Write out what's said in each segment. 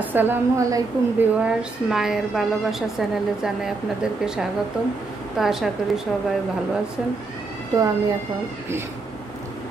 আসসালামু আলাইকুম ভিউয়ার্স, মায়ের ভালোবাসা চ্যানেলে জানাই আপনাদেরকে স্বাগতম। তো আশা করি সবাই ভালো আছেন। তো আমি এখন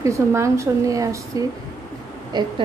কিছু মাংস নিয়ে আসছি। একটা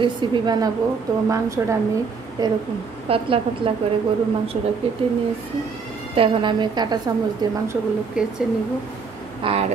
রেসিপি বানাবো। তো মাংসটা আমি এরকম পাতলা পাতলা করে গরুর মাংসটা কেটে নিয়েছি। তো এখন আমি কাটা চামচ দিয়ে মাংসগুলো কেচে নিব। আর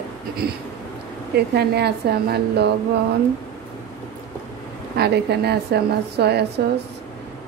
এখানে আছে আমার লবণ। আর এখানে আছে আমার সয়া সস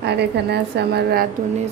আর এখানে আছে আমার রাঁধুনি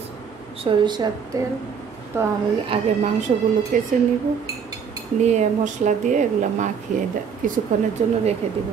সরিষার তেল। তো আমি আগে মাংসগুলো কেচে নিব, নিয়ে মশলা দিয়ে এগুলো মাখিয়ে কিছুক্ষণের জন্য রেখে দিব।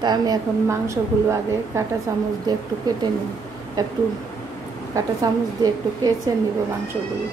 তা আমি এখন মাংসগুলো আগে কাঁটা চামচ দিয়ে একটু কেটে নিব। একটু কাঁটা চামচ দিয়ে একটু কেচে নিব মাংসগুলো।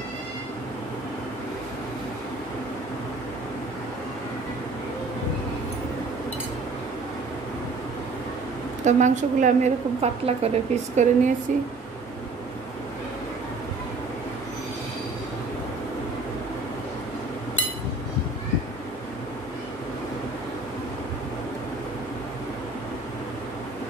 তো মাংসগুলো আমি এরকম পাতলা করে পিস করে নিয়েছি।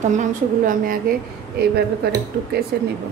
তো মাংসগুলো আমি আগে এইভাবে করে একটু কেসে নিব।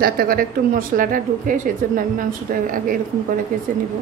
যাতে করে একটু মশলাটা ঢুকে, সেজন্য আমি মাংসটা আগে এরকম করে কেচে নিব।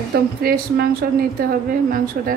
একদম ফ্রেশ মাংস নিতে হবে মাংসটা।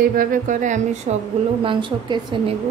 এইভাবে করে আমি সবগুলো মাংস কেচে নেব।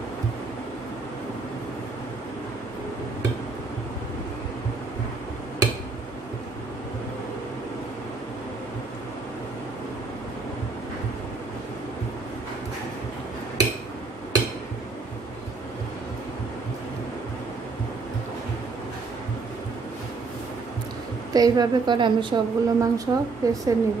তো এইভাবে করে আমি সবগুলো মাংস পেসে নিব।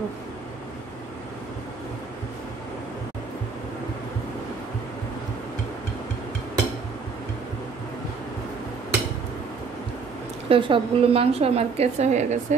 তো সবগুলো মাংস আমার কেঁচা হয়ে গেছে।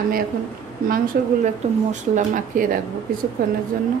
আমি এখন মাংসগুলো একটু মশলা মাখিয়ে রাখব কিছুক্ষণের জন্য।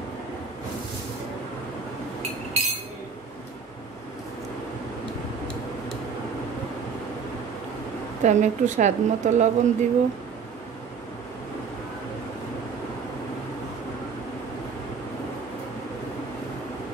তো আমি একটু স্বাদ মতো লবণ দিব।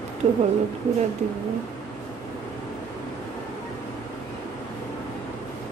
একটু হলুদ গুঁড়া দিব।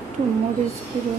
একটু মরিচ গুঁড়ো।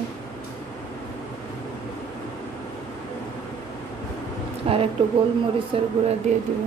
আর একটু গোলমরিচের গুঁড়া দিয়ে দিব।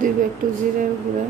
দিব একটু জিরের গুঁড়া।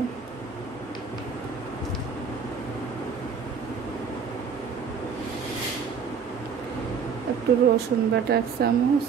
একটু রসুন বাটা, এক চামচ।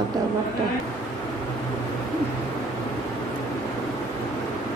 আদা বাটা।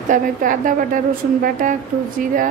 তারপরে একটু আদা বাটা, রসুন বাটা, একটু জিরা,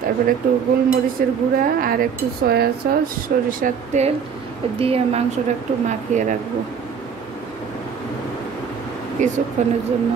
তারপরে একটু গোলমরিচের গুঁড়া আর একটু সয়া সস, সরিষার তেল দিয়ে মাংসটা একটু মাখিয়ে রাখব। কিছুক্ষণের জন্য।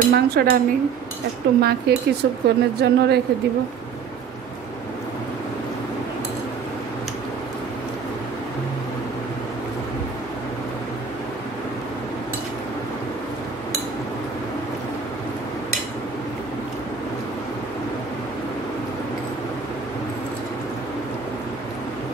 তো মাংসটা আমি একটু মাখিয়ে কিছুক্ষণের জন্য রেখে দিব।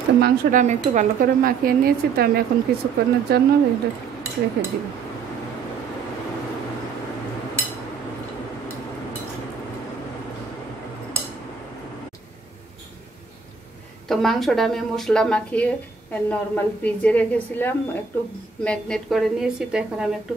তো মাংসটা আমি একটু ভালো করে মাখিয়ে নিয়েছি, তো আমি এখন কিছুক্ষণের জন্য রেখে দিব। তো মাংসটা আমি মশলা মাখিয়ে নর্মাল ফ্রিজে রেখেছিলাম, একটু ম্যাগনেট করে নিয়েছি, তো এখন আমি একটু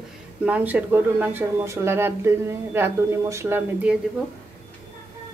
মাংসের, গরুর মাংসের মশলা, রাঁধুনি রাঁধুনি মশলা আমি দিয়ে দিব।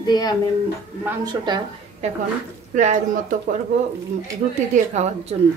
দিয়ে আমি মাংসটা এখন প্রায়ের মতো করব রুটি দিয়ে খাওয়ার জন্য।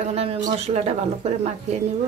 এখন আমি মশলাটা ভালো করে মাখিয়ে নিব।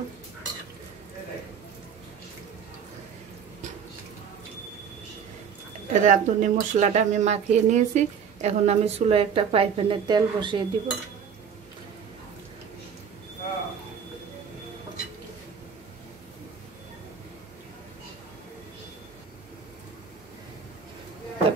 রাঁধুনি মশলাটা আমি মাখিয়ে নিয়েছি। এখন আমি চুলায় একটা পাইপ্যানে তেল বসিয়ে দিব।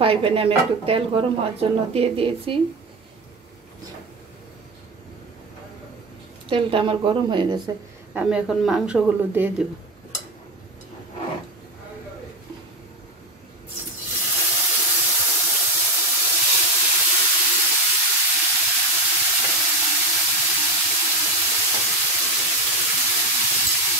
পাইপ্যানে আমি একটু তেল গরম হওয়ার জন্য দিয়ে দিয়েছি। তেলটা আমার গরম হয়ে গেছে, আমি এখন মাংসগুলো দিয়ে দেব।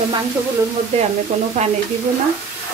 তো মাংসগুলোর মধ্যে আমি কোনো পানি দিব না।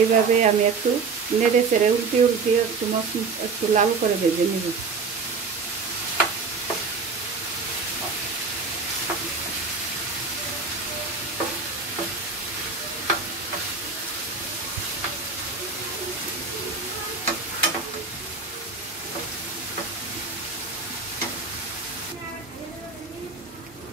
এইভাবে আমি একটু নেড়ে চেড়ে উল্টিয়ে উল্টিয়ে একটু মশ একটু লাল করে ভেজে নিব।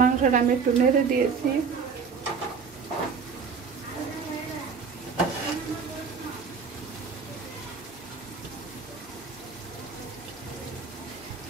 মাংসটা আমি একটু নেড়ে দিয়েছি।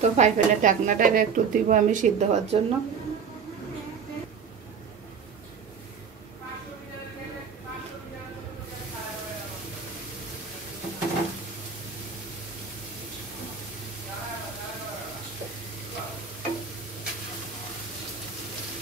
তো ফাইফেলের ঢাকনাটা একটু দিব আমি সিদ্ধ হওয়ার জন্য।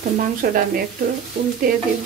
তো মাংসটা আমি একটু উল্টে দিব।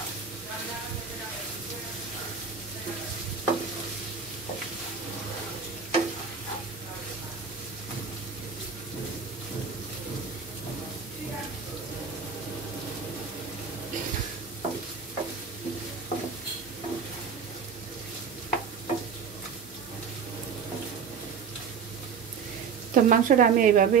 তো মাংসটা আমি এইভাবে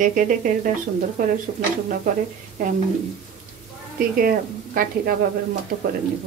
ডেকে ডেকে এটা সুন্দর করে, শুকনো শুকনো করে দিকে কাঠি কাবাবের মতো করে নিব।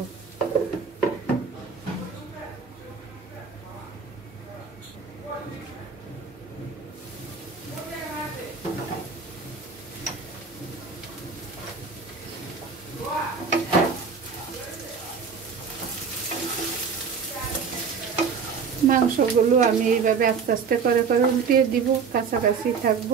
মাংসগুলো আমি এইভাবে আস্তে আস্তে করে করে উল্টিয়ে দিব কাছাকাছি থাকব।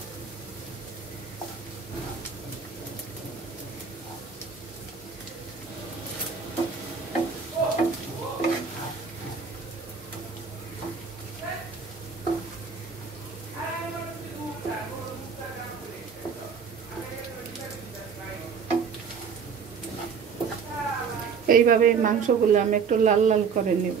এইভাবে মাংসগুলো আমি একটু লাল লাল করে নেব।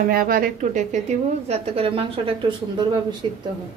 আমি আবার একটু ডেকে দিব, যাতে করে মাংসটা একটু সুন্দরভাবে সিদ্ধ হয়।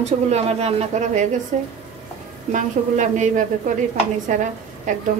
মাংসগুলো আমার রান্না করা হয়ে গেছে। মাংসগুলো আমি এইভাবে করি পানি ছাড়া একদম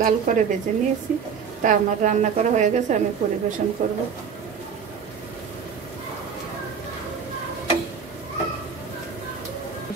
লাল করে ভেজে নিয়েছি। তা আমার রান্না করা হয়ে গেছে আমি পরিবেশন করব।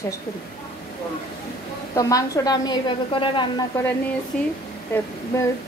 শেষ করি। তো মাংসটা আমি এইভাবে করে রান্না করে নিয়েছি।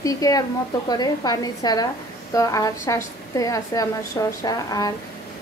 টিকে আর মতো করে পানি ছাড়া। তো আর সাথে আছে আমার শসা আর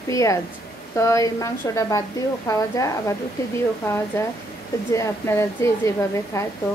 পেঁয়াজ। তো এই মাংসটা বাদ দিয়েও খাওয়া যায়, আবার রুটি দিয়েও খাওয়া যায়। যে আপনারা যে যেভাবে খায়, তো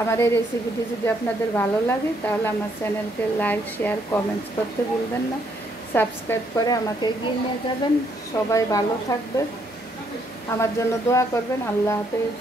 আমার এই রেসিপিটি যদি আপনাদের ভালো লাগে, তাহলে আমার চ্যানেলকে লাইক শেয়ার কমেন্টস করতে ভুলবেন না। সাবস্ক্রাইব করে আমাকে এগিয়ে নিয়ে যাবেন। সবাই ভালো থাকবে আমার জন্য দোয়া করবেন। আল্লাহ হাফেজ।